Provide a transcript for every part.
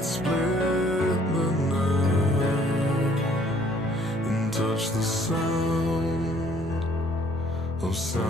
that split the night and touched the sound of silence.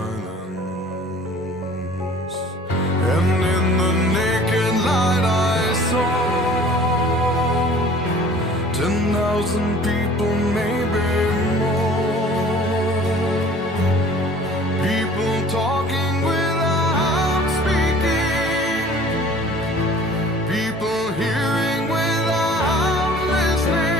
And in the naked light I saw ten thousand people, maybe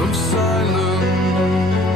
of silence.